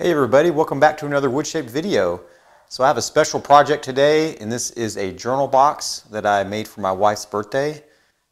Hey everybody, welcome back to another WoodShaped video. So I have a special project today and this is a journal box that I made for my wife's birthday.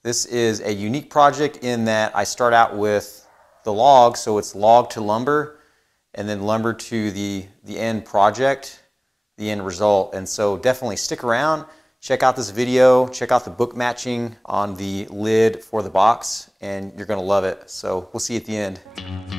This is a unique project in that I start out with the log, so it's log to lumber and then lumber to the, the end project, the end result. And so definitely stick around, check out this video, check out the book matching on the lid for the box and you're gonna love it. So we'll see you at the end.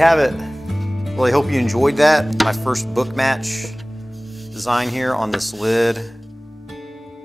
You have it. Well, I hope you enjoyed that. My first book match design here on this lid.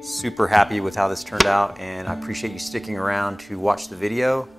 Super happy with how this turned out and I appreciate you sticking around to watch the video.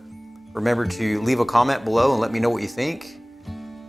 Remember to leave a comment below and let me know what you think.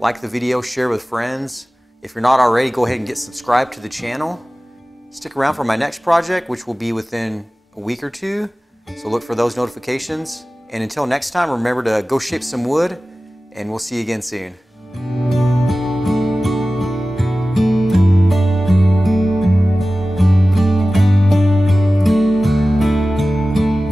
Like the video, share with friends. If you're not already, go ahead and get subscribed to the channel. Stick around for my next project, which will be within a week or two. So look for those notifications. And until next time, remember to go shape some wood and we'll see you again soon.